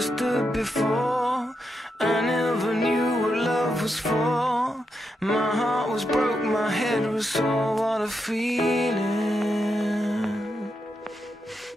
understood before. I never knew what love was for. My heart was broke, my head was sore. What a feeling.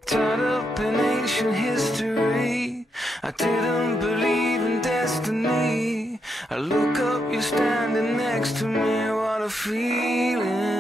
Tied up in ancient history. I didn't believe in destiny. I look up, you're standing next to me. What a feeling.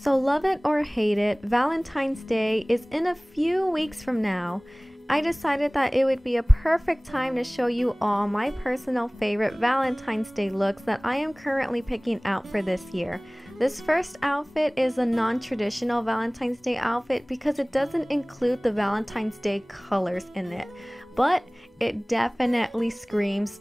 So, love it or hate it, Valentine's Day is in a few weeks from now. I decided that it would be a perfect time to show you all my personal favorite Valentine's Day looks that I am currently picking out for this year. This first outfit is a non traditional Valentine's Day outfit because it doesn't include the Valentine's Day colors in it, but it definitely screams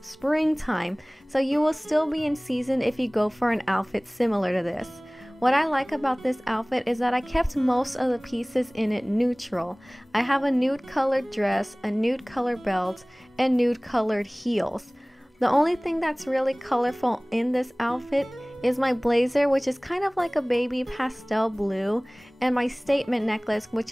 springtime, so you will still be in season if you go for an outfit similar to this. What I like about this outfit is that I kept most of the pieces in it neutral. I have a nude colored dress, a nude colored belt, and nude colored heels. The only thing that's really colorful in this outfit is my blazer, which is kind of like a baby pastel blue, and my statement necklace, which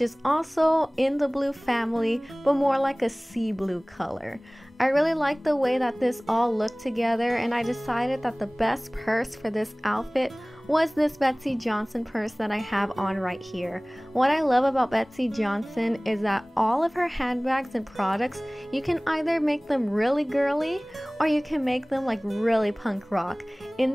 is also in the blue family, but more like a sea blue color. I really like the way that this all looked together, and I decided that the best purse for this outfit was this Betsey Johnson purse that I have on right here. What I love about Betsey Johnson is that all of her handbags and products, you can either make them really girly or you can make them like really punk rock. In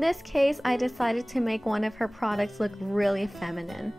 this case, I decided to make one of her products look really feminine.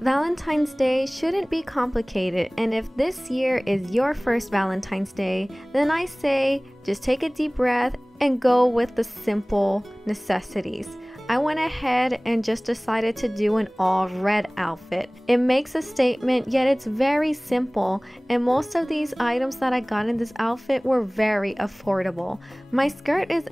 Valentine's Day shouldn't be complicated, and if this year is your first Valentine's Day, then I say just take a deep breath and go with the simple necessities. I went ahead and just decided to do an all red outfit. It makes a statement, yet it's very simple, and most of these items that I got in this outfit were very affordable. My skirt is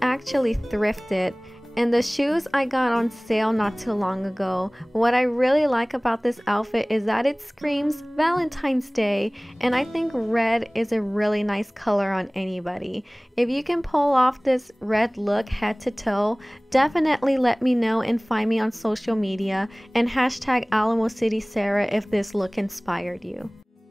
actually thrifted and the shoes I got on sale not too long ago. What I really like about this outfit is that it screams Valentine's Day, and I think red is a really nice color on anybody. If you can pull off this red look head to toe, definitely let me know and find me on social media and hashtag Alamo City Sara if this look inspired you.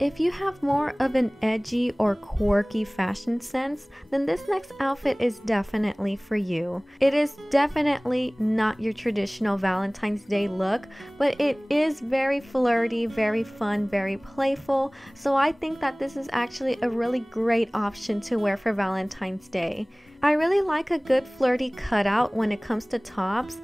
If you have more of an edgy or quirky fashion sense, then this next outfit is definitely for you. It is definitely not your traditional Valentine's Day look, but it is very flirty, very fun, very playful, so I think that this is actually a really great option to wear for Valentine's Day. I really like a good flirty cutout when it comes to tops.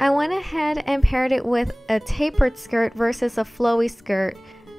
I went ahead and paired it with a tapered skirt versus a flowy skirt.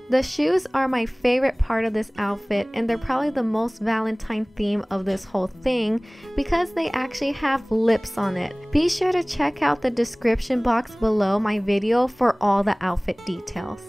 The shoes are my favorite part of this outfit and they're probably the most Valentine theme of this whole thing because they actually have lips on it. Be sure to check out the description box below my video for all the outfit details.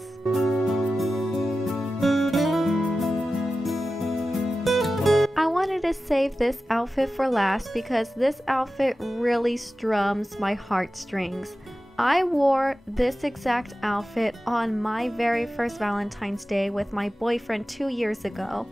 I wanted to save this outfit for last because this outfit really strums my heartstrings. I wore this exact outfit on my very first Valentine's Day with my boyfriend two years ago.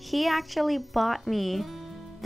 He actually bought me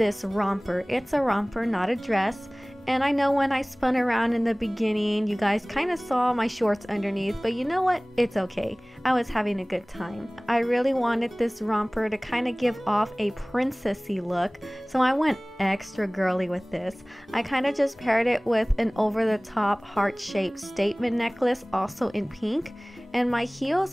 this romper. It's a romper, not a dress. And I know when I spun around in the beginning, you guys kind of saw my shorts underneath, but you know what? It's okay. I was having a good time. I really wanted this romper to kind of give off a princessy look, so I went extra girly with this. I kind of just paired it with an over the top heart shaped statement necklace, also in pink. And my heels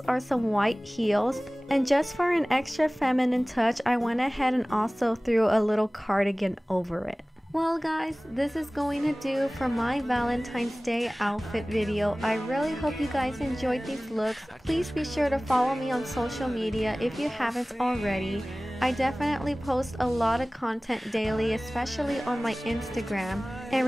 are some white heels, And just for an extra feminine touch, I went ahead and also threw a little cardigan over it. Well guys, this is going to do for my Valentine's Day outfit video. I really hope you guys enjoyed these looks. Please be sure to follow me on social media if you haven't already. I definitely post a lot of content daily, especially on my Instagram. And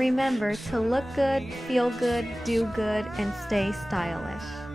remember to look good, feel good, do good, and stay stylish.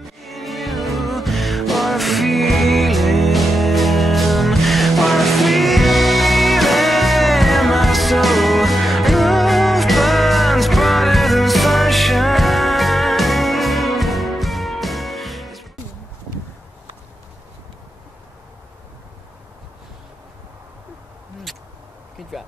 Good job.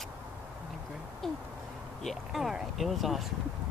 You did great. Yeah. All right. It was awesome.